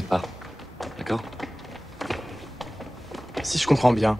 t'inquiète pas. D'accord? Si je comprends bien,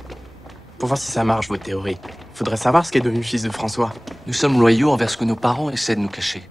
pour voir si ça marche, votre théorie, faudrait savoir ce qu'est devenu le fils de François. Nous sommes loyaux envers ce que nos parents essaient de nous cacher.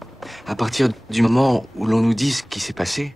À partir du moment où l'on nous dit ce qui s'est passé,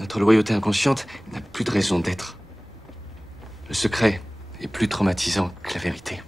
notre loyauté inconsciente n'a plus de raison d'être. Le secret est plus traumatisant que la vérité.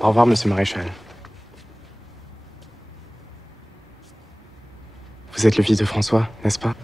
Au revoir, monsieur Maréchal. Vous êtes le fils de François, n'est-ce pas?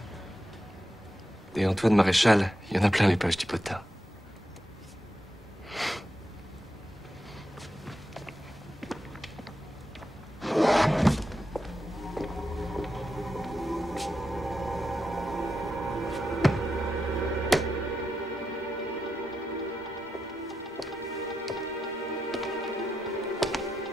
Des Antoine Maréchal, il y en a plein les pages du potin.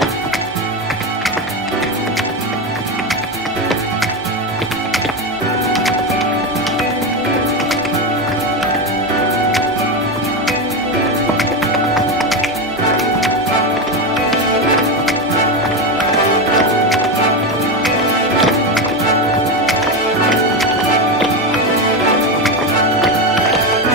Bye.